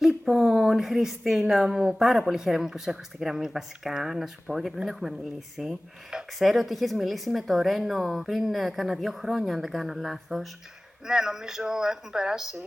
Λοιπόν, Χριστίνα μου, πάρα πολύ χαίρομαι που σε έχω στη γραμμή βασικά, να σου πω, γιατί δεν έχουμε μιλήσει. Ξέρω ότι είχες μιλήσει με το Ρένο πριν ε, κάνα δύο χρόνια, αν δεν κάνω λάθος. Ναι, νομίζω έχουν περάσει,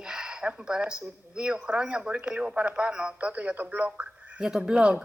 έχουν περάσει δύο χρόνια, μπορεί και λίγο παραπάνω, τότε για το blog για το blog.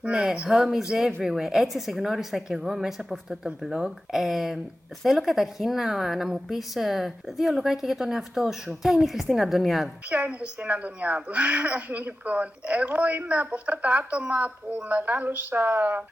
Ναι, home is everywhere. Έτσι σε γνώρισα κι εγώ μέσα από αυτό το blog. Ε, θέλω καταρχήν να, να μου πεις ε, δύο λογάκια για τον εαυτό σου. Ποια είναι η Χριστίνα Αντωνιάδου; Ποια είναι η Χριστίνα Αντωνιάδου; λοιπόν, εγώ είμαι από αυτά τα άτομα που μεγάλωσα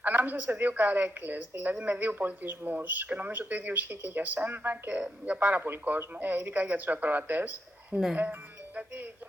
ανάμεσα σε δύο καρέκλες, δηλαδή με δύο πολιτισμούς και νομίζω το ίδιο ισχύει και για σένα και για πάρα πολύ κόσμο, ε, ειδικά για τους ακροατές. Ναι. Ε, Δηλαδή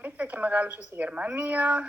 γεννήθηκα και μεγάλωσα στη Γερμανία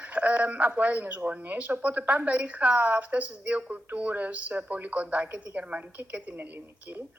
από Έλληνες γονείς, οπότε πάντα είχα αυτές τις δύο κουλτούρες ε, πολύ κοντά, και τη γερμανική και την ελληνική.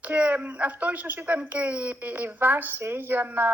Και αυτό ίσως ήταν και η, βάση για να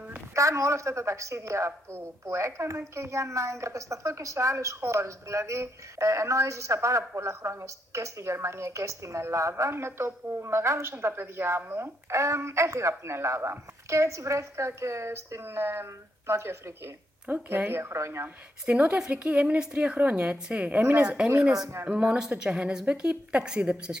κάνω όλα αυτά τα ταξίδια που, που έκανα και για να εγκατασταθώ και σε άλλες χώρες. Δηλαδή, ε, ενώ έζησα πάρα πολλά χρόνια και στη Γερμανία και στην Ελλάδα, με το που μεγάλωσαν τα παιδιά μου, ε, έφυγα από την Ελλάδα. Και έτσι βρέθηκα και στην ε, Νότια Αφρική. Okay. Για τρία χρόνια. Στη Νότια Αφρική έμεινες τρία χρόνια, έτσι. Έμεινες, ναι, έμεινες ναι. μόνο στο Johannesburg ή ταξίδεψες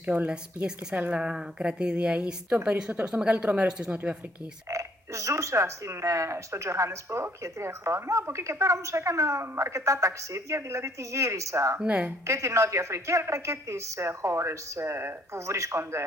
κιόλας, πήγες και σε άλλα κρατήδια ή στο, στο μεγαλύτερο μέρος της Νότια Αφρικής; Ε, Ζούσα στην, ε, στο Johannesburg για τρία χρόνια. Από εκεί και πέρα όμως έκανα αρκετά ταξίδια, δηλαδή τη γύρισα ναι. και τη Νότια Αφρική αλλά και τις ε, χώρες ε, που βρίσκονται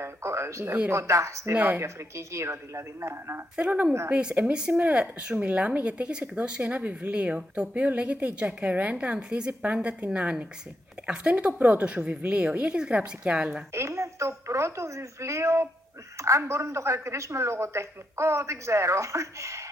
κοντά στη ναι. Νότια Αφρική, γύρω δηλαδή. Ναι, ναι. Θέλω να μου ναι. πεις, εμείς σήμερα σου μιλάμε γιατί έχεις εκδώσει ένα βιβλίο το οποίο λέγεται Η Τζακαρέντα ανθίζει πάντα την άνοιξη. Αυτό είναι το πρώτο σου βιβλίο ή έχεις γράψει κι άλλα; Είναι το πρώτο βιβλίο αν μπορούμε να το χαρακτηρίσουμε λογοτεχνικό, δεν ξέρω.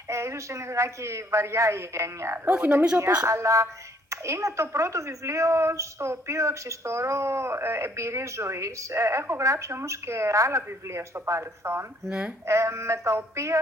Ε, ίσως είναι λιγάκι βαριά η έννοια. Όχι, νομίζω πως... Αλλά είναι το πρώτο βιβλίο στο οποίο εξιστορώ ε, εμπειρίες ζωής. Ε, έχω γράψει όμως και άλλα βιβλία στο παρελθόν, ναι. ε, με τα οποία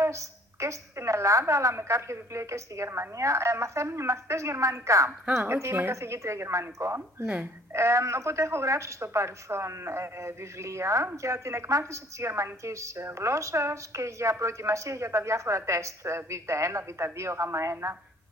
και στην Ελλάδα, αλλά με κάποια βιβλία και στη Γερμανία, ε, μαθαίνουν οι μαθητές γερμανικά. γιατί είμαι καθηγήτρια γερμανικών. Ναι. Ε, οπότε έχω γράψει στο παρελθόν ε, βιβλία για την εκμάθηση της γερμανικής ε, γλώσσας και για προετοιμασία για τα διάφορα τεστ Β1, Β2, Γ1.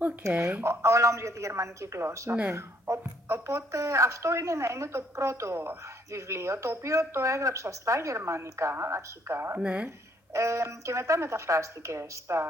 Okay. όλα όμως για τη γερμανική γλώσσα. Ναι. οπότε αυτό είναι, ναι, είναι το πρώτο βιβλίο, το οποίο το έγραψα στα γερμανικά αρχικά. Ναι και μετά μεταφράστηκε στα,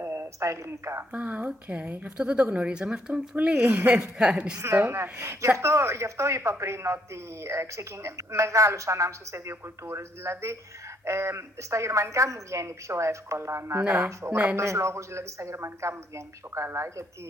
ε, στα ελληνικά. Α, οκ. Αυτό δεν το γνωρίζαμε. Αυτό είναι πολύ ευχάριστο. ναι, ναι. Γι, αυτό, γι' αυτό είπα πριν ότι ε, ξεκίνη... μεγάλωσα ανάμεσα σε δύο κουλτούρες. Δηλαδή, ε, στα γερμανικά μου βγαίνει πιο εύκολα να ναι, γράφω. Ναι, ναι. λόγος, δηλαδή στα γερμανικά μου βγαίνει πιο καλά, γιατί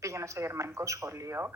πήγαινα σε γερμανικό σχολείο.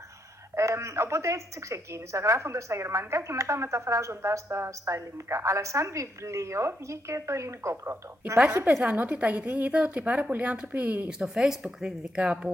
Ε, οπότε έτσι ξεκίνησα, γράφοντας στα γερμανικά και μετά μεταφράζοντάς τα στα ελληνικά. Αλλά σαν βιβλίο βγήκε το ελληνικό πρώτο. Υπάρχει πιθανότητα, γιατί είδα ότι πάρα πολλοί άνθρωποι στο Facebook, ειδικά που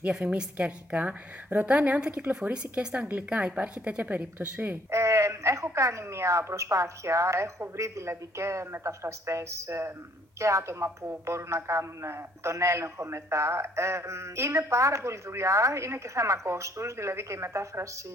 διαφημίστηκε αρχικά, ρωτάνε αν θα κυκλοφορήσει και στα αγγλικά. Υπάρχει τέτοια περίπτωση; Ε, έχω κάνει μια προσπάθεια. Έχω βρει δηλαδή και μεταφραστές και άτομα που μπορούν να κάνουν ε, τον έλεγχο μετά. είναι πάρα πολύ δουλειά, είναι και θέμα κόστους, δηλαδή και η μετάφραση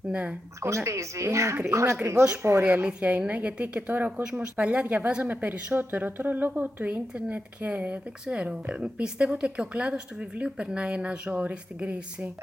ναι. κοστίζει. Είναι, είναι, είναι ακριβώς σπόρη, αλήθεια είναι, γιατί και τώρα ο κόσμος παλιά διαβάζαμε περισσότερο, τώρα λόγω του ίντερνετ και δεν ξέρω. πιστεύω ότι και ο κλάδος του βιβλίου περνάει ένα ζόρι στην κρίση.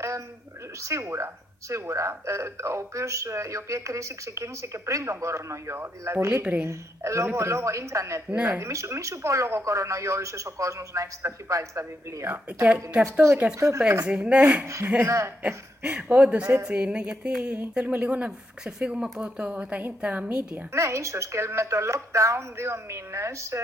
σίγουρα σίγουρα, ε, ο οποίος, ε, η οποία κρίση ξεκίνησε και πριν τον κορονοϊό. Δηλαδή, Πολύ πριν. Ε, λόγω, πριν. λόγω ίντερνετ. Ναι. Δηλαδή, μη σου, μη σου πω λόγω κορονοϊό ίσως ο κόσμος να έχει στραφεί πάλι στα βιβλία. Και, και, αυτό, και αυτό παίζει, ναι. ναι. Όντως ναι. έτσι είναι, γιατί θέλουμε λίγο να ξεφύγουμε από το, τα, τα media. Ναι, ίσως και με το lockdown δύο μήνες, ε,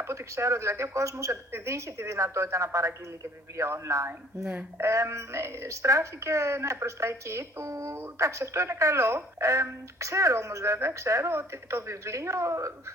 από ό,τι ξέρω, δηλαδή ο κόσμος επειδή είχε τη δυνατότητα να παραγγείλει και βιβλία online, ναι. ε, στράφηκε ναι, προς τα εκεί που εντάξει, αυτό είναι καλό. Ε, ξέρω όμως βέβαια, ξέρω ότι το βιβλίο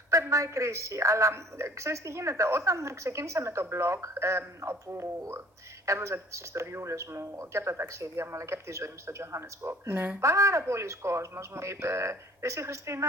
περνάει κρίση. Αλλά ξέρεις τι γίνεται, όταν ξεκίνησα με το blog, ε, όπου έβαζα τις ιστοριούλες μου και από τα ταξίδια μου, αλλά και από τη ζωή μου στο Johannesburg. Ναι. Πάρα πολλοί κόσμος μου είπε, εσύ Χριστίνα,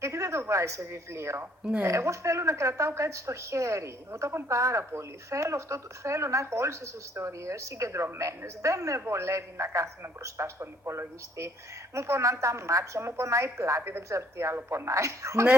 γιατί δεν το βάζεις σε βιβλίο; Ναι. Ε, εγώ θέλω να κρατάω κάτι στο χέρι. Μου το είπαν πάρα πολύ. Θέλω, αυτό, θέλω να έχω όλες τις ιστορίες συγκεντρωμένες. Δεν με βολεύει να κάθομαι μπροστά στον υπολογιστή. Μου πονάνε τα μάτια, μου πονάει η πλάτη, δεν ξέρω τι άλλο πονάει. Ναι.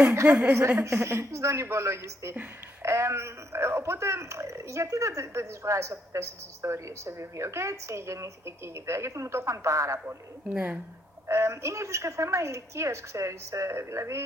στον υπολογιστή. Οπότε, γιατί δεν, δεν τις βγάζεις αυτές τις ιστορίες σε βιβλίο; Και έτσι γεννήθηκε και η ιδέα, γιατί μου το είπαν πάρα πολύ. Ναι είναι ίσως και θέμα ηλικίας, ξέρεις. Ε, δηλαδή,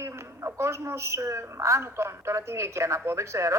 ο κόσμος ε, άνω των... Τώρα τι ηλικία να πω, δεν ξέρω.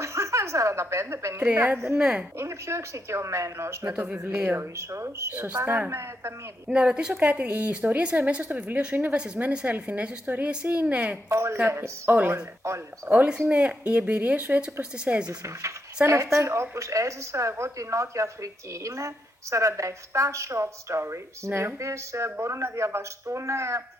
45, 50. 30, ναι. Είναι πιο εξοικειωμένος με, το, βιβλίο, βιβλίο ίσως, ε, Σωστά. παρά με τα μύρια. Να ρωτήσω κάτι. Οι ιστορίες μέσα στο βιβλίο σου είναι βασισμένες σε αληθινές ιστορίες ή είναι όλες, κάποιες... Όλες. Όλες. Όλες είναι οι εμπειρίες σου έτσι όπως τις έζησες. Σαν έτσι αυτά... όπως έζησα εγώ τη Νότια Αφρική. Είναι 47 short stories, ναι. οι οποίες ε, μπορούν να διαβαστούν ε,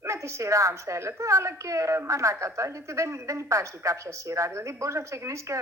με τη σειρά αν θέλετε, αλλά και ανάκατα, γιατί δεν, δεν υπάρχει κάποια σειρά. Δηλαδή μπορείς να ξεκινήσεις και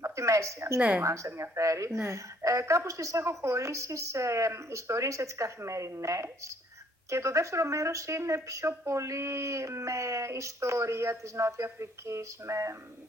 από τη μέση, ας ναι. πούμε, αν σε ενδιαφέρει. Ναι. Ε, κάπως τις έχω χωρίσει σε ιστορίες έτσι καθημερινές, και το δεύτερο μέρος είναι πιο πολύ με ιστορία της Νότια Αφρικής, με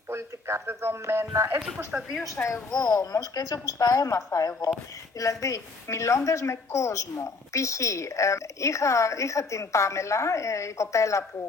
πολιτικά δεδομένα, έτσι όπως τα βίωσα εγώ όμως και έτσι όπως τα έμαθα εγώ. Δηλαδή, μιλώντας με κόσμο, π.χ. Ε, είχα, είχα την Πάμελα, ε, η κοπέλα που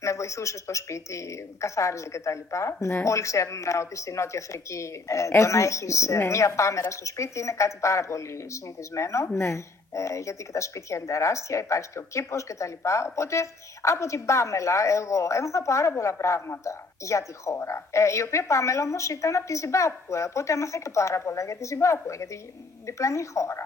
με βοηθούσε στο σπίτι, καθάριζε κτλ. Ναι. Όλοι ξέρουν ότι στη Νότια Αφρική ε, το να έχεις ναι. μία πάμερα στο σπίτι είναι κάτι πάρα πολύ συνηθισμένο. Ναι ε, γιατί και τα σπίτια είναι τεράστια, υπάρχει και ο κήπος και τα λοιπά. Οπότε από την Πάμελα εγώ έμαθα πάρα πολλά πράγματα για τη χώρα. Ε, η οποία Πάμελα όμως ήταν από τη Ζιμπάπουε, οπότε έμαθα και πάρα πολλά για τη Ζιμπάπουε, για τη διπλανή χώρα.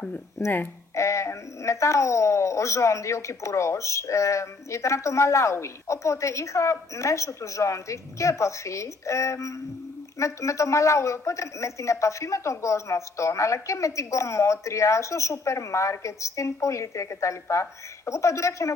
Ναι. Ε, μετά ο, ο Ζόντι, ο Κυπουρός, ε, ήταν από το Μαλάουι. Οπότε είχα μέσω του Ζόντι και επαφή ε, με, με το Μαλάουι. Οπότε με την επαφή με τον κόσμο αυτόν, αλλά και με την κομμότρια, στο σούπερ μάρκετ, στην πολίτρια κτλ. Εγώ παντού έπιανα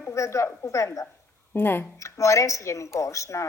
κουβέντα. Ναι. Μου αρέσει γενικώς να,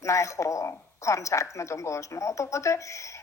να έχω contact με τον κόσμο. Οπότε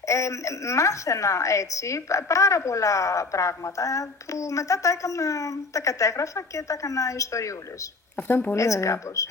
ε, μάθαινα έτσι πάρα πολλά πράγματα που μετά τα, έκανα, τα κατέγραφα και τα έκανα ιστοριούλες. Αυτό είναι πολύ Έτσι ωραίο. Κάπως.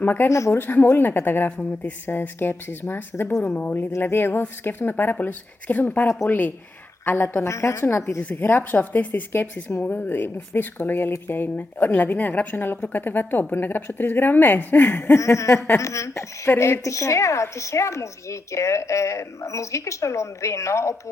Μακάρι να μπορούσαμε όλοι να καταγράφουμε τις ε, σκέψεις μας. Δεν μπορούμε όλοι. Δηλαδή, εγώ σκέφτομαι πάρα, πολλές, σκέφτομαι πάρα πολύ. Αλλά το να mm-hmm. κάτσω να τις γράψω αυτές τις σκέψεις μου, μου δύσκολο η αλήθεια είναι. Δηλαδή είναι να γράψω ένα ολόκληρο κατεβατό, μπορεί να γράψω τρεις γραμμές. Mm-hmm. ε, τυχαία, τυχαία μου βγήκε, ε, μου βγήκε στο Λονδίνο, όπου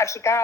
αρχικά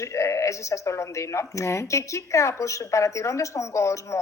ε, έζησα στο Λονδίνο ναι. και εκεί κάπως παρατηρώντας τον κόσμο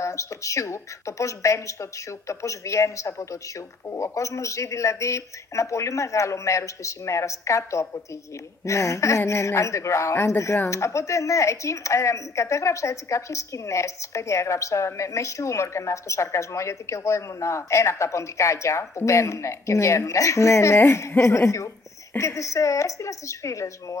ε, στο tube, το πώς μπαίνεις στο tube, το πώς βγαίνεις από το tube, που ο κόσμος ζει δηλαδή ένα πολύ μεγάλο μέρος της ημέρας κάτω από τη γη. Ναι, ναι, ναι. ναι. underground. underground. Οπότε ναι, εκεί ε, κατέγραψα έτσι κάποιες σκηνές, τις περιέγραψα με, με χιούμορ και με αυτοσαρκασμό, γιατί και εγώ ήμουνα ένα από τα ποντικάκια που ναι, μπαίνουν και ναι, βγαίνουν ναι, ναι. στο και τις ε, έστειλα στις φίλες μου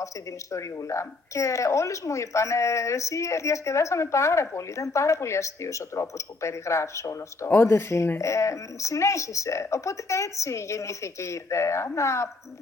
αυτή την ιστοριούλα και όλες μου είπαν εσύ διασκεδάσαμε πάρα πολύ, ήταν πάρα πολύ αστείος ο τρόπος που περιγράφεις όλο αυτό. Όντως είναι. Ε, συνέχισε. Οπότε έτσι γεννήθηκε η ιδέα να,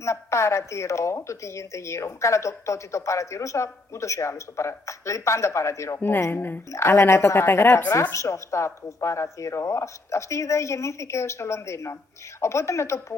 να παρατηρώ το τι γίνεται γύρω μου. Καλά το, το ότι το παρατηρούσα ούτως ή άλλως το παρα... Δηλαδή πάντα παρατηρώ κόσμο. Ναι, ναι. Αλλά, να το, καταγράψεις. Να καταγράψω αυτά που παρατηρώ. αυτή η ιδέα γεννήθηκε στο Λονδίνο. Οπότε με το που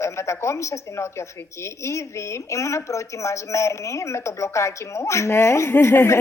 ε, μετακόμισα στη Νότια Αφρική ήδη ήμουν προετοιμασμένη με το μπλοκάκι μου ναι.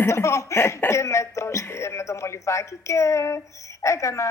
και με το, με το μολυβάκι και έκανα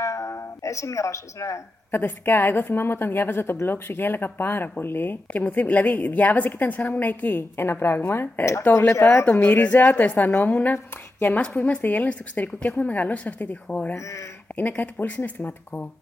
ε, σημειώσεις, ναι. Φανταστικά. Εγώ θυμάμαι όταν διάβαζα το blog σου γέλαγα πάρα πολύ. Και μου θύμι... Δηλαδή, διάβαζα και ήταν σαν να ήμουν εκεί ένα πράγμα. Ε, το βλέπα, το μύριζα, το αισθανόμουν. Για εμάς που είμαστε οι Έλληνες του εξωτερικού και έχουμε μεγαλώσει σε αυτή τη χώρα, mm. είναι κάτι πολύ συναισθηματικό.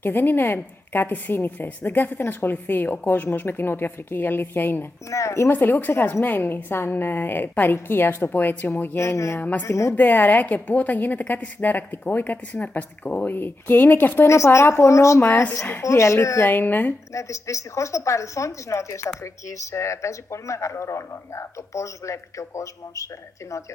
Και δεν είναι κάτι σύνηθες. Δεν κάθεται να ασχοληθεί ο κόσμος με την Νότια Αφρική, η αλήθεια είναι. Ναι. Είμαστε λίγο ξεχασμένοι, σαν ε, παροικία, ας το πω έτσι, ομογένεια. Mm-hmm. Μας τιμούνται αραιά και πού όταν γίνεται κάτι συνταρακτικό ή κάτι συναρπαστικό. Ή... Και είναι και αυτό ένα δυστυχώς, παράπονό ναι, μας, η αλήθεια ε, είναι. Ναι, δυστυχώς το παρελθόν της Νότιας Αφρικής ε, παίζει πολύ μεγάλο ρόλο για το πώς βλέπει και ο κόσμος ε, τη Νότια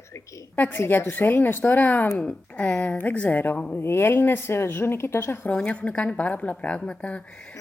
Αφρική. Εντάξει, για τους Έλληνες τώρα ε, δεν ξέρω. Οι Έλληνες ζουν εκεί τόσα χρόνια, έχουν κάνει πάρα πολλά πράγματα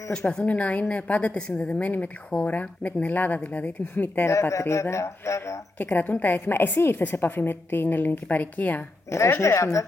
Προσπαθούν να είναι πάντοτε συνδεδεμένοι με τη χώρα, με την Ελλάδα δηλαδή, τη μητέρα βέβαια, πατρίδα. Βέβαια, βέβαια. Και κρατούν τα έθιμα. Εσύ ήρθες σε επαφή με την ελληνική παροικία. Βέβαια, βέβαια,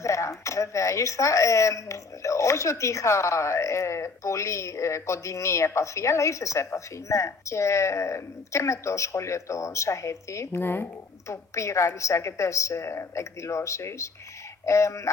βέβαια. Ήρθα. Ε, όχι ότι είχα ε, πολύ ε, κοντινή επαφή, αλλά ήρθες σε επαφή, ναι. Και, και με το σχολείο το Σαχέτη, ναι. που, που πήγα σε αρκετές ε, εκδηλώσεις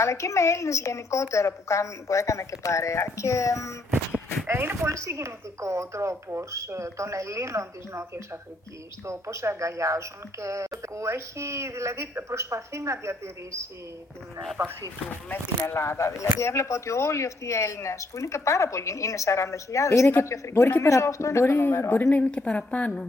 αλλά και με Έλληνες γενικότερα που, που έκανα και παρέα. Και Ε, είναι πολύ συγκινητικό ο τρόπος ε, των Ελλήνων της Νότιας Αφρικής, το πώς σε αγκαλιάζουν και που έχει, δηλαδή προσπαθεί να διατηρήσει την επαφή του με την Ελλάδα. Δηλαδή έβλεπα ότι όλοι αυτοί οι Έλληνες, που είναι και πάρα πολλοί, είναι 40.000 είναι στην Νότια Αφρική, μπορεί, και παρα... αυτό είναι μπορεί, το μπορεί να είναι και παραπάνω.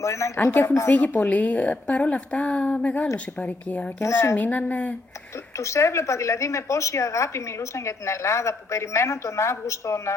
Μπορεί να είναι και Αν και έχουν παραπάνω. φύγει πολλοί, ε, παρόλα αυτά μεγάλωσε η παροικία. Και όσοι Ναι. μείνανε. Του τους έβλεπα δηλαδή με πόση αγάπη μιλούσαν για την Ελλάδα που περιμέναν τον Αύγουστο να,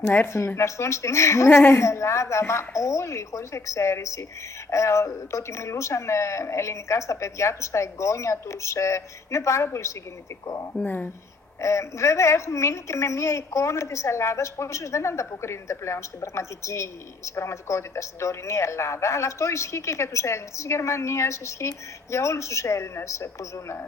Να έρθουν. να έρθουν στην, Ναι. στην Ελλάδα. Μα όλοι, χωρίς εξαίρεση. Ε, το ότι μιλούσαν ε, ελληνικά στα παιδιά τους, στα εγγόνια τους, ε, είναι πάρα πολύ συγκινητικό. Ναι. Ε, βέβαια έχουν μείνει και με μια εικόνα της Ελλάδας που ίσως δεν ανταποκρίνεται πλέον στην, πραγματική, στην πραγματικότητα, στην τωρινή Ελλάδα, αλλά αυτό ισχύει και για τους Έλληνες της Γερμανίας, ισχύει για όλους τους Έλληνες που ζουν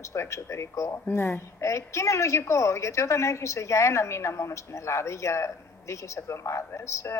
στο εξωτερικό. Ναι. Ε, και είναι λογικό, γιατί όταν έρχεσαι για ένα μήνα μόνο στην Ελλάδα ή για λίγες εβδομάδες, ε,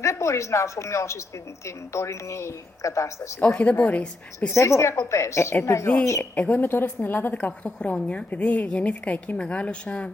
δεν μπορείς να αφομοιώσεις την, την τωρινή κατάσταση. Όχι, δεν είναι- μπορείς. Στις Πιστεύω. διακοπές. Ε, είναι αλλιώς. επειδή εγώ είμαι τώρα στην Ελλάδα 18 χρόνια, επειδή γεννήθηκα εκεί, μεγάλωσα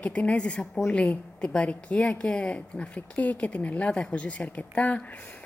και την έζησα πολύ την Παρικία και την Αφρική και την Ελλάδα, έχω ζήσει αρκετά.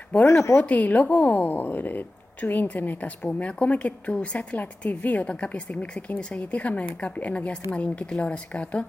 Μπορώ να πω ότι λόγω ε, του ίντερνετ, ας πούμε, ακόμα και του satellite TV, όταν κάποια στιγμή ξεκίνησα, γιατί είχαμε κάποιο- ένα διάστημα ελληνική τηλεόραση κάτω,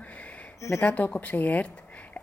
μετά το έκοψε η ΕΡΤ,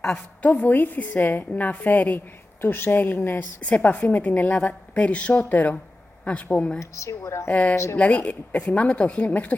αυτό βοήθησε να φέρει τους Έλληνες σε επαφή με την Ελλάδα περισσότερο, ας πούμε. Σίγουρα. Ε, σίγουρα. δηλαδή, ε, θυμάμαι το, χι- μέχρι το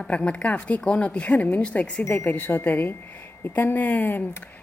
1990, πραγματικά αυτή η εικόνα ότι είχαν μείνει στο 60 οι περισσότεροι, ήταν... Ε,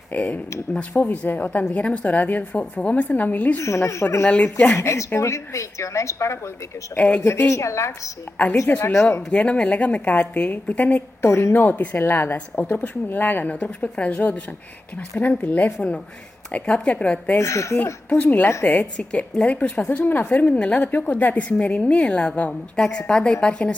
ε, μας φόβιζε. Όταν βγαίναμε στο ράδιο, φο- φοβόμαστε να μιλήσουμε, να σου πω την αλήθεια. Έχεις Εγώ- πολύ δίκιο, να έχεις πάρα πολύ δίκιο σε αυτό. Ε, Δηλαδή, γιατί έχει αλλάξει. αλήθεια Έχει σου λέω, αλλάξει. βγαίναμε, λέγαμε κάτι που ήταν τωρινό της Ελλάδας. Ο τρόπος που μιλάγανε, ο τρόπος που εκφραζόντουσαν. Και μας παίρνανε τηλέφωνο ε, κάποιοι ακροατές, γιατί πώς μιλάτε έτσι. Και, δηλαδή προσπαθούσαμε να φέρουμε την Ελλάδα πιο κοντά, τη σημερινή Ελλάδα όμως. Εντάξει, πάντα υπάρχει ένας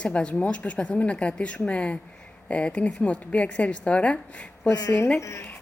σεβασμός, προσπαθούμε να κρατήσουμε ε, την ηθιμοτυπία, ξέρεις τώρα πώς είναι.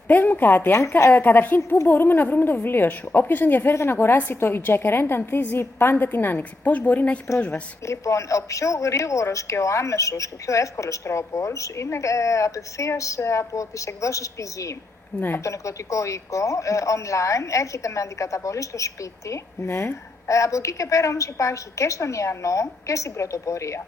Πες μου κάτι, αν, κα- ε, καταρχήν πού μπορούμε να βρούμε το βιβλίο σου; Όποιος ενδιαφέρεται να αγοράσει το «Η Jacaranda ανθίζει πάντα την άνοιξη. Πώς μπορεί να έχει πρόσβαση; Λοιπόν, ο πιο γρήγορος και ο άμεσος και ο πιο εύκολος τρόπος είναι ε, απευθείας ε, από τις εκδόσεις πηγή. Ναι. Από τον εκδοτικό οίκο, ε, online, έρχεται με αντικαταβολή στο σπίτι. Ναι. Ε, από εκεί και πέρα όμως υπάρχει και στον Ιαννό και στην πρωτοπορία.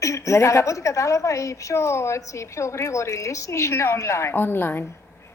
Δηλαδή, Αλλά κα- από ό,τι κατάλαβα η πιο, έτσι, η πιο γρήγορη λύση είναι online. Online.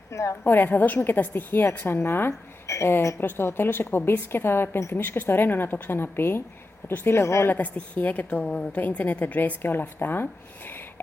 Ναι. Ωραία, θα δώσουμε και τα στοιχεία ξανά ε, προς το τέλος εκπομπής και θα επενθυμίσω και στο Ρένο να το ξαναπεί. Θα του στείλω εγώ όλα τα στοιχεία και το, το internet address και όλα αυτά.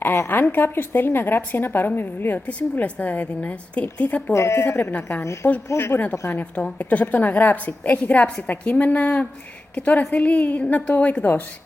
Ε, αν κάποιος θέλει να γράψει ένα παρόμοιο βιβλίο, τι συμβουλές θα έδινε, τι, τι, θα, προ- τι θα πρέπει να κάνει, πώς πώς μπορεί να το κάνει αυτό, εκτός από το να γράψει. Έχει γράψει τα κείμενα και τώρα θέλει να το εκδώσει.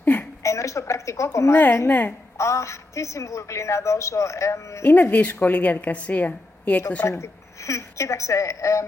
Εννοείς το πρακτικό κομμάτι; ναι, ναι. Αχ, τι συμβουλή να δώσω. Εμ, Είναι δύσκολη η διαδικασία η το έκδοση. πρακτικό. Κοίταξε, εμ,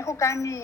έχω κάνει,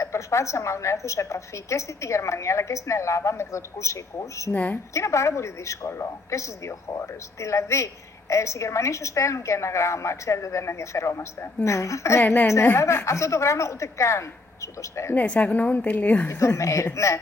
ε, προσπάθησα μάλλον να έρθω σε επαφή και στη Γερμανία αλλά και στην Ελλάδα με εκδοτικούς οίκους. Ναι. Και είναι πάρα πολύ δύσκολο και στις δύο χώρες. Δηλαδή, ε, στη Γερμανία σου στέλνουν και ένα γράμμα, ξέρετε δεν ενδιαφερόμαστε. Ναι, ναι, ναι, Στην ναι. Ελλάδα αυτό το γράμμα ούτε καν σου το στέλνουν. Ναι, σε αγνοούν τελείως. το mail, ναι.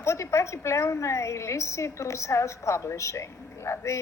Οπότε υπάρχει πλέον ε, η λύση του self-publishing. Δηλαδή,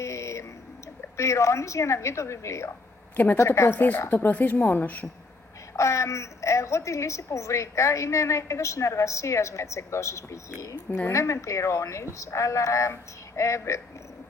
πληρώνεις για να βγει το βιβλίο. Και μετά το Ξεκάθαρα. προωθείς, το προωθείς μόνος σου. Εμ, εγώ τη λύση που βρήκα είναι ένα είδος συνεργασίας με τις εκδόσεις πηγή, Ναι. που ναι μεν πληρώνεις, αλλά ε,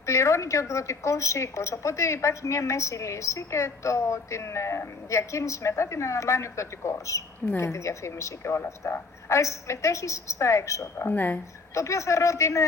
πληρώνει και ο εκδοτικός οίκος. Οπότε υπάρχει μια μέση λύση και το, την ε, διακίνηση μετά την αναλαμβάνει ο εκδοτικός Ναι. και τη διαφήμιση και όλα αυτά. Αλλά συμμετέχεις στα έξοδα, Ναι. το οποίο θεωρώ ότι είναι,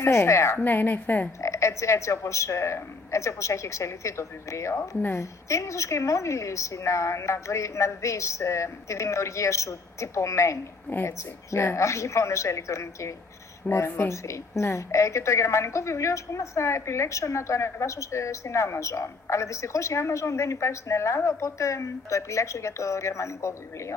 είναι Φε. fair. Ναι, ναι, φε. Ε, Έτσι, έτσι, όπως, ε, έτσι όπως έχει εξελιχθεί το βιβλίο. Ναι. Και είναι ίσως και η μόνη λύση να, να, βρει, να δεις ε, τη δημιουργία σου τυπωμένη, Έτσι, έτσι, ναι. και όχι μόνο σε ηλεκτρονική ε, Μορφή. μορφή. Ναι. Ε, και το γερμανικό βιβλίο, ας πούμε, θα επιλέξω να το ανεβάσω στε- στην Amazon. Αλλά δυστυχώς η Amazon δεν υπάρχει στην Ελλάδα, οπότε μ, το επιλέξω για το γερμανικό βιβλίο,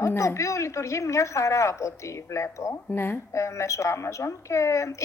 Ναι. το οποίο λειτουργεί μια χαρά από ό,τι βλέπω Ναι. ε, μέσω Amazon και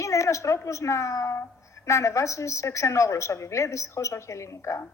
είναι ένας τρόπος να, να ανεβάσεις ξενόγλωσσα βιβλία, δυστυχώς όχι ελληνικά.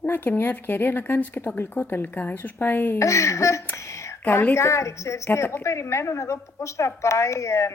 Να και μια ευκαιρία να κάνεις και το αγγλικό τελικά. Ίσως πάει καλύτερα. Μακάρι, ξέρεις τι, Κατα- εγώ περιμένω να δω πώς θα πάει ε,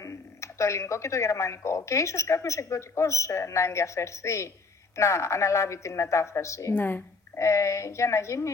το ελληνικό και το γερμανικό και ίσως κάποιος εκδοτικός ε, να ενδιαφερθεί να αναλάβει την μετάφραση Ναι. ε, για να γίνει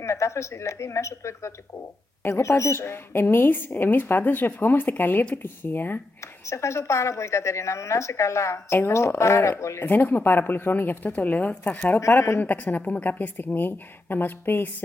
η μετάφραση δηλαδή μέσω του εκδοτικού. Εγώ πάντως, εμείς, εμείς πάντως σου ευχόμαστε καλή επιτυχία. Σε ευχαριστώ πάρα πολύ Κατερίνα μου, να είσαι καλά. Εγώ πάρα πολύ. δεν έχουμε πάρα πολύ χρόνο, γι' αυτό το λέω. Θα χαρώ πάρα πολύ να τα ξαναπούμε κάποια στιγμή, να μας πεις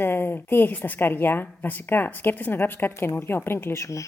τι έχεις στα σκαριά. Βασικά, σκέφτεσαι να γράψεις κάτι καινούριο πριν κλείσουμε;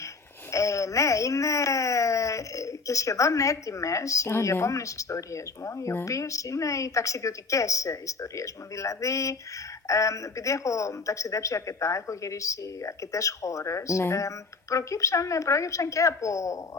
Ε, ναι, είναι και σχεδόν έτοιμες οι ναι. επόμενες ιστορίες μου, οι ναι. οποίες είναι οι ταξιδιωτικές ιστορίες μου. Δηλαδή, ε, επειδή έχω ταξιδέψει αρκετά, έχω γυρίσει αρκετές χώρες, ναι. ε, προκύψαν, προέκυψαν και από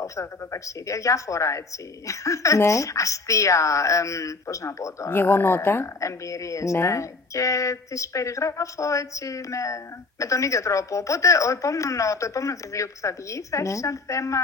αυτά τα ταξίδια διάφορα έτσι, ναι. αστεία, ε, πώς να πω τώρα, Γεγονότα. Ε, εμπειρίες. Ναι. ναι. Και τις περιγράφω έτσι με, με τον ίδιο τρόπο. Οπότε ο επόμενο, το επόμενο βιβλίο που θα βγει θα έχει ναι. σαν θέμα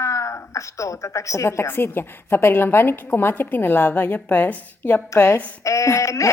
αυτό, τα ταξίδια. Τα ταξίδια. Θα περιλαμβάνει και κομμάτια από την Ελλάδα, για πες, για πες. Ε, ναι.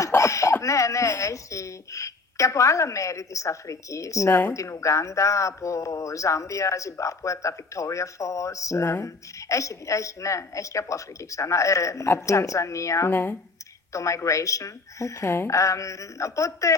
ναι, ναι, έχει και από άλλα μέρη της Αφρικής, ναι. από την Ουγκάντα, από Ζάμπια, Ζιμπάπουε, από τα Victoria Falls. Ναι. Έχει, έχει, ναι, έχει και από Αφρική ξανά. Ε, από Τανζανία. Ναι. Το migration. Okay. οπότε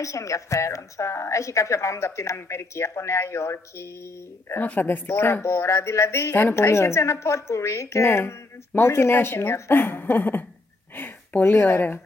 έχει ενδιαφέρον. Θα, έχει κάποια πράγματα από την Αμερική, από Νέα Υόρκη. Α, φανταστικά. Μπόρα, μπόρα. Δηλαδή έχεις έτσι ένα potpourri και ναι. Multinational. πολύ ωραίο.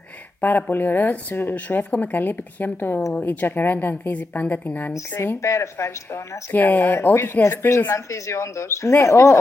Πάρα πολύ ωραίο. Σου, σου εύχομαι καλή επιτυχία με το «Η Τζακαράντα ανθίζει πάντα την Άνοιξη». Σε υπέρ ευχαριστώ. Να σε και καλά. ό,τι χρειαστείς. να ανθίζει όντως. Ναι,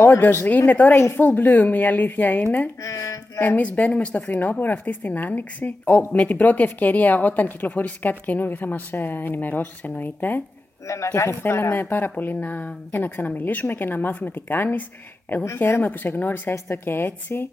όντως. Είναι τώρα in full bloom η αλήθεια είναι. Mm, ναι. Εμείς μπαίνουμε στο φθινόπωρο αυτή στην Άνοιξη. Ο, με την πρώτη ευκαιρία όταν κυκλοφορήσει κάτι καινούργιο θα μας ε, ενημερώσεις εννοείται. Με και θα θέλαμε πάρα πολύ να, και να ξαναμιλήσουμε και να μάθουμε τι κάνεις. Εγώ mm-hmm. χαίρομαι που σε γνώρισα έστω και έτσι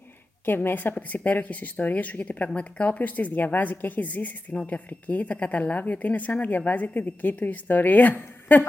και μέσα από τις υπέροχες ιστορίες σου, γιατί πραγματικά όποιος τις διαβάζει και έχει ζήσει στην Νότια Αφρική θα καταλάβει ότι είναι σαν να διαβάζει τη δική του ιστορία.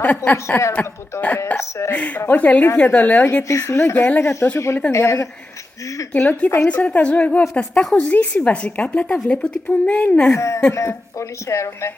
Από χαίρομαι που το λες. Ε, Όχι αλήθεια το λέω, γιατί σου λέω για έλεγα τόσο πολύ τα διάβαζα. και λέω, κοίτα, είναι σαν να τα ζω εγώ αυτά. Τα έχω ζήσει βασικά, απλά τα βλέπω τυπωμένα. ναι, ναι, πολύ χαίρομαι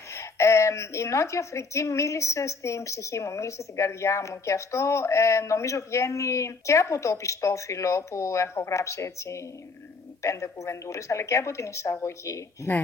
η Νότια Αφρική μίλησε στην ψυχή μου, μίλησε στην καρδιά μου και αυτό ε, νομίζω βγαίνει και από το πιστόφυλλο που έχω γράψει έτσι πέντε κουβεντούλες, αλλά και από την εισαγωγή. Ναι.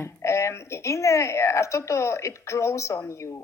είναι αυτό το «It grows on you».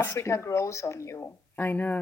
Africa grows on you. I know.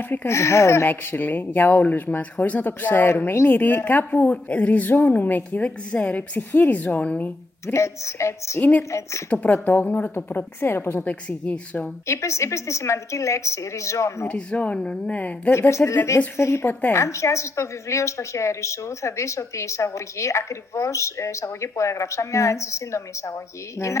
Africa is home, actually, για όλους μας, χωρίς να το ξέρουμε. Είναι ναι. κάπου ριζώνουμε εκεί, δεν ξέρω, η ψυχή ριζώνει. Έτσι, έτσι. Είναι έτσι. το πρωτόγνωρο, το πρώτο. Δεν ξέρω πώς να το εξηγήσω. Είπες είπες τη σημαντική λέξη, ριζώνω. Ριζώνω, ναι. Δεν δε δηλαδή, δε σου φεύγει ποτέ. Αν πιάσει το βιβλίο στο χέρι σου, θα δεις ότι η εισαγωγή, ακριβώς η εισαγωγή που έγραψα, μια ναι. έτσι σύντομη εισαγωγή, ναι. είναι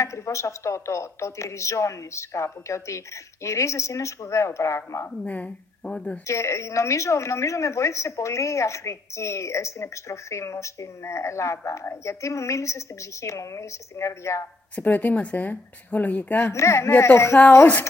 ακριβώς αυτό το, το ότι ριζώνεις κάπου και ότι οι ρίζες είναι σπουδαίο πράγμα. Ναι. Όντως. Και νομίζω, νομίζω με βοήθησε πολύ η Αφρική ε, στην επιστροφή μου στην ε, Ελλάδα. Γιατί μου μίλησε στην ψυχή μου, μου μίλησε στην καρδιά. Σε προετοίμασε, ε, ψυχολογικά, ναι, ναι, για το χάος.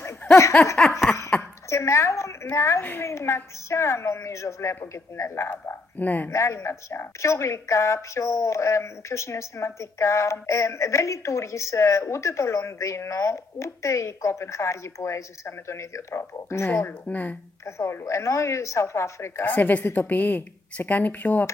Και με, άλλο, με άλλη ματιά νομίζω βλέπω και την Ελλάδα. Ναι. Με άλλη ματιά. Πιο γλυκά, πιο, ε, πιο συναισθηματικά. Ε, δεν λειτουργήσε ούτε το Λονδίνο, ούτε η Κόπενχάγη που έζησα με τον ίδιο τρόπο. Ναι, καθόλου. Ναι. Καθόλου. Ενώ η South Africa... Σε ευαισθητοποιεί, σε κάνει πιο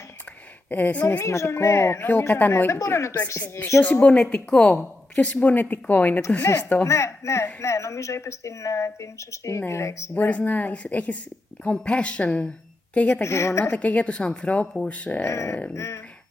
ε, συναισθηματικό, ναι, πιο ναι. κατανοητικό. Δεν μπορώ να το εξηγήσω. Πιο συμπονετικό. Πιο συμπονετικό είναι το ναι, σωστό. Ναι, ναι, ναι, νομίζω είπες την, ε, την σωστή ναι. λέξη. Μπορείς ναι. να έχεις compassion και για τα γεγονότα και για τους ανθρώπους. Ε, mm,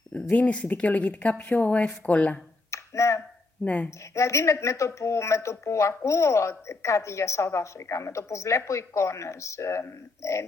Δίνεις δικαιολογητικά πιο εύκολα. Ναι. Ναι. Δηλαδή με, με, το που, με το που ακούω κάτι για South Africa, με το που βλέπω εικόνες, ε, ε,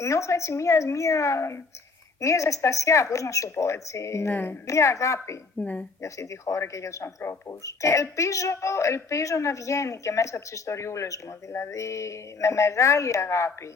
ε, νιώθω έτσι μία, μία μία ζεστασιά, πώς να σου πω έτσι, ναι. μία αγάπη ναι. για αυτή τη χώρα και για τους ανθρώπους. Και ελπίζω, ελπίζω να βγαίνει και μέσα από τις ιστοριούλες μου, δηλαδή με μεγάλη αγάπη.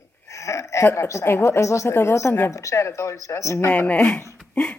Θα, εγώ, εγώ θα το δω όταν διαβάσω. Το ξέρετε όλοι σας. ναι, ναι.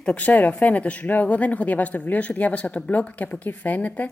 το ξέρω, φαίνεται. Σου λέω, εγώ δεν έχω διαβάσει το βιβλίο σου, διάβασα το blog και από εκεί φαίνεται.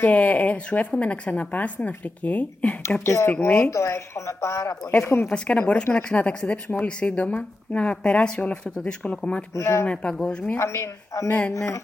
Και ε, σου εύχομαι να ξαναπάς στην Αφρική κάποια και στιγμή. Εγώ το εύχομαι πάρα πολύ. Εύχομαι βασικά να μπορέσουμε να ξαναταξιδέψουμε όλοι σύντομα, να περάσει όλο αυτό το δύσκολο κομμάτι που ναι. ζούμε παγκόσμια. Αμήν, αμήν. Ναι, ναι.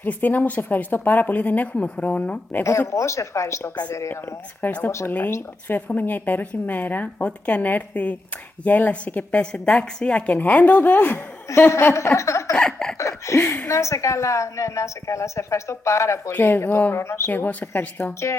Χριστίνα μου, σε ευχαριστώ πάρα πολύ. Δεν έχουμε χρόνο. Εγώ, Εγώ σε ευχαριστώ, Κατερίνα μου. Σε ευχαριστώ πολύ. Σου εύχομαι μια υπέροχη μέρα. Ό,τι και αν έρθει, γέλασε και πες εντάξει, I can handle them. να σε καλά, ναι, να σε καλά. Σε ευχαριστώ πάρα πολύ και για εγώ, τον χρόνο σου. Και εγώ σε ευχαριστώ. Και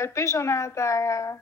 ελπίζω να τα,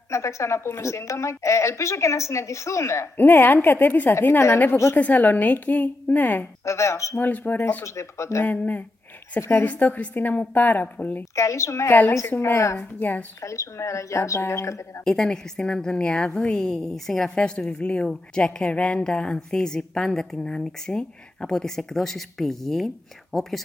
να τα ξαναπούμε σύντομα. Ε, ελπίζω και να συναντηθούμε. Ναι, αν κατέβεις Αθήνα, να ανέβω εγώ Θεσσαλονίκη, ναι. Βεβαίως. Μόλις μπορέσω. Οπωσδήποτε. Ναι, ναι. Σε ευχαριστώ, Χριστίνα μου, πάρα πολύ. Καλή σου μέρα. Καλή σου μέρα. Γεια σου. Καλή σου μέρα. Γεια σου, γεια σου Κατερίνα. Ήταν η Χριστίνα Αντωνιάδου, η συγγραφέας του βιβλίου Jacaranda ανθίζει πάντα την άνοιξη από τις εκδόσεις Πηγή. Όποιος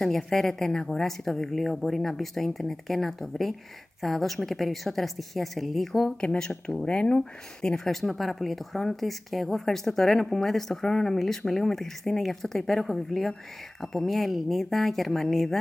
ενδιαφέρεται να αγοράσει το βιβλίο μπορεί να μπει στο ίντερνετ και να το βρει. Θα δώσουμε και περισσότερα στοιχεία σε λίγο και μέσω του Ρένου. Την ευχαριστούμε πάρα πολύ για το χρόνο της και εγώ ευχαριστώ το Ρένο που μου έδωσε το χρόνο να μιλήσουμε λίγο με τη Χριστίνα για αυτό το υπέροχο βιβλίο από μια Ελληνίδα, Γερμανίδα,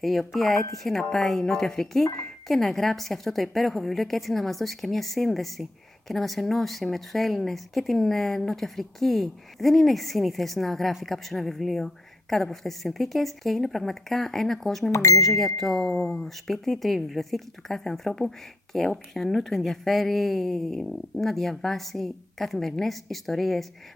η οποία έτυχε να πάει Νότια Αφρική και να γράψει αυτό το υπέροχο βιβλίο και έτσι να μας δώσει και μια σύνδεση και να μας ενώσει με τους Έλληνες και την ε, Νότια Αφρική. Δεν είναι σύνηθες να γράφει κάποιος ένα βιβλίο κάτω από αυτές τις συνθήκες και είναι πραγματικά ένα κόσμημα νομίζω για το σπίτι, τη βιβλιοθήκη του κάθε ανθρώπου και όποιανού του ενδιαφέρει να διαβάσει καθημερινές ιστορίες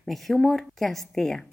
με χιούμορ και αστεία.